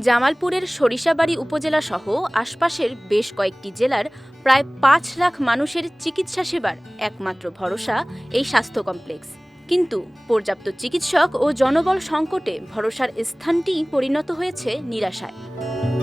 জামালপুরের সরিষাবাড়ি উপজেলা সহ আশপাশের বেশ কয়েকটি জেলার প্রায় পাঁচ লাখ মানুষের চিকিৎসা সেবার একমাত্র ভরসা এই স্বাস্থ্য কমপ্লেক্স। কিন্তু পর্যাপ্ত চিকিৎসক ও জনবল সংকটে ভরসার স্থানটি পরিণত হয়েছে নিরাশায়।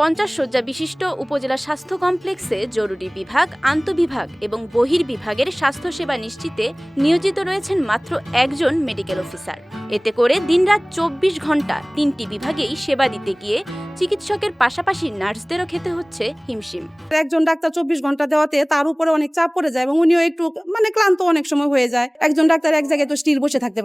পঞ্চাশ শয্যা বিশিষ্ট উপজেলা স্বাস্থ্য কমপ্লেক্সে জরুরি বিভাগ, আন্তঃবিভাগ এবং বহির্বিভাগের স্বাস্থ্যসেবা নিশ্চিতে নিয়োজিত রয়েছেন মাত্র একজন মেডিকেল অফিসার। এতে করে দিনরাত চব্বিশ ঘণ্টা তিনটি বিভাগেই সেবা দিতে গিয়ে চিকিৎসকের পাশাপাশি নার্সদেরও খেতে হচ্ছে হিমশিম। একজন ডাক্তার চব্বিশ ঘণ্টা দেওয়াতে তার উপরে অনেক চাপ পড়ে যায় এবং উনিও একটু মানে ক্লান্ত অনেক সময় হয়ে যায়। একজন ডাক্তার এক জায়গায় তো স্টিল বসে থাকতে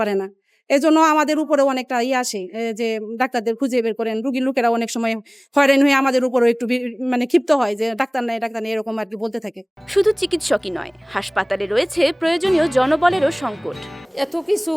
পারে না। এজন্য আমাদের উপরে অনেকটা ইয়ে আসে যে ডাক্তারদের খুঁজে বের করেন রুগীর লোকেরা অনেক সময় হয়রান হয়ে আমাদের উপরেও একটু মানে ক্ষিপ্ত হয় যে ডাক্তার নাই ডাক্তার নেই এরকম আর কি বলতে থাকে। শুধু চিকিৎসকই নয় হাসপাতালে রয়েছে প্রয়োজনীয় জনবলেরও সংকট। এত কিছু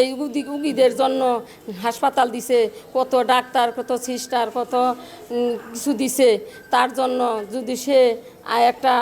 এই উগি উগিদের জন্য হাসপাতাল দিছে কত ডাক্তার কত সিস্টার কত কিছু দিছে। তার জন্য যদি সে একটা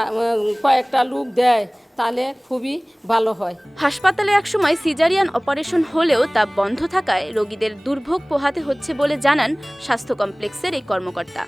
কয়েকটা লোক দেয় তাহলে খুবই ভালো হয়। হাসপাতালে একসময় সিজারিয়ান অপারেশন হলেও তা বন্ধ থাকায় রোগীদের দুর্ভোগ পোহাতে হচ্ছে বলে জানান স্বাস্থ্য কমপ্লেক্সের এই কর্মকর্তা।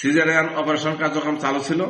সিজারিয়ান অপারেশন কার্যক্রম চালু ছিল।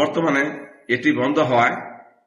বর্তমানে এটি বন্ধ হওয়ায়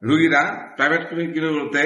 রোগীরা প্রাইভেট ক্লিনিকগুলোতে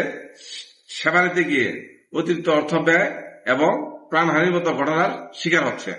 সেবা নিতে গিয়ে অতিরিক্ত অর্থ ব্যয় এবং প্রাণহানির মতো ঘটনার শিকার হচ্ছে।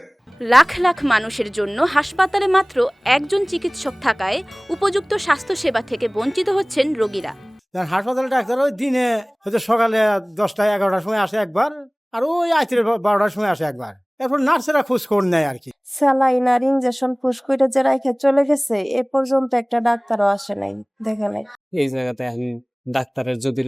লাখ লাখ মানুষের জন্য হাসপাতালে মাত্র একজন চিকিৎসক থাকায় উপযুক্ত স্বাস্থ্যসেবা থেকে বঞ্চিত হচ্ছেন রোগীরা। হাসপাতালে ডাক্তার ওই দিনে হয়তো সকালে দশটায় এগারোটার সময় আসে একবার আর ওই আইতের বারোটার সময় আসে একবার। এরপর নার্সেরা খোঁজ খবর নেয় আর কি। স্যালাইন আর ইঞ্জেকশন পুশ করে যে রাইখে চলে গেছে এ পর্যন্ত একটা ডাক্তারও আসে নাই দেখা নাই। এই জায়গাতে এখন ডাক্তারের যদি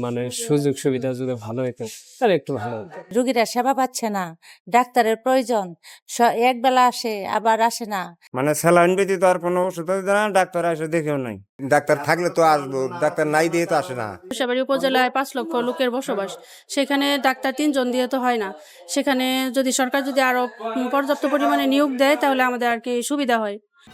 মানে সুযোগ সুবিধা যদি ভালো হতো তাহলে একটু ভালো হতো। রোগীরা সেবা পাচ্ছে না ডাক্তারের প্রয়োজন। স- এক বেলা আসে আবার আসে না। মানে স্যালাইন ব্যতীত আর কোনো ওষুধ না ডাক্তার এসে দেখেও নাই। ডাক্তার থাকলে তো আসব ডাক্তার নাই দিয়ে তো আসে না। সরষাবাড়ি উপজেলায় পাঁচ লক্ষ লোকের বসবাস সেখানে ডাক্তার তিনজন দিয়ে তো হয় না। সেখানে যদি সরকার যদি আরও পর্যাপ্ত পরিমাণে নিয়োগ দেয় তাহলে আমাদের আর কি সুবিধা হয়।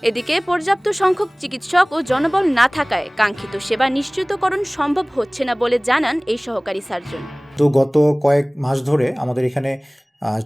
এদিকে পর্যাপ্ত সংখ্যক চিকিৎসক ও জনবল না থাকায় কাঙ্ক্ষিত সেবা নিশ্চিতকরণ সম্ভব হচ্ছে না বলে জানান এই সহকারী সার্জন। তো গত কয়েক মাস ধরে আমাদের এখানে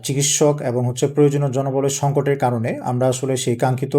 চিকিৎসক এবং হচ্ছে প্রয়োজনীয় জনবলের সংকটের কারণে আমরা আসলে সেই কাঙ্ক্ষিত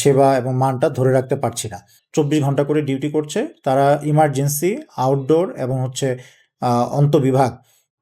সেবা এবং মানটা ধরে রাখতে পারছি না। চব্বিশ ঘণ্টা করে ডিউটি করছে, তারা ইমার্জেন্সি, আউটডোর এবং হচ্ছে অন্তবিভাগ।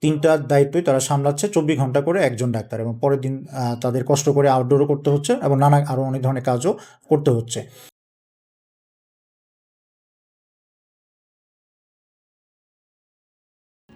তিনটার দায়িত্বই তারা সামলাচ্ছে, চব্বিশ ঘণ্টা করে একজন ডাক্তার এবং পরের দিন তাদের কষ্ট করে আউটডোরও করতে হচ্ছে এবং নানা আরও অনেক ধরনের কাজও করতে হচ্ছে।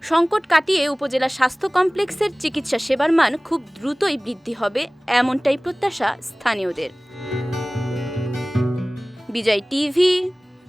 সংকট কাটিয়ে উপজেলা স্বাস্থ্য কমপ্লেক্সের চিকিৎসা সেবার মান খুব দ্রুতই বৃদ্ধি হবে এমনটাই প্রত্যাশা স্থানীয়দের। Vijay TV,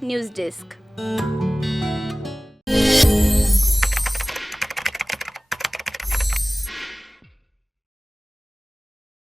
news desk.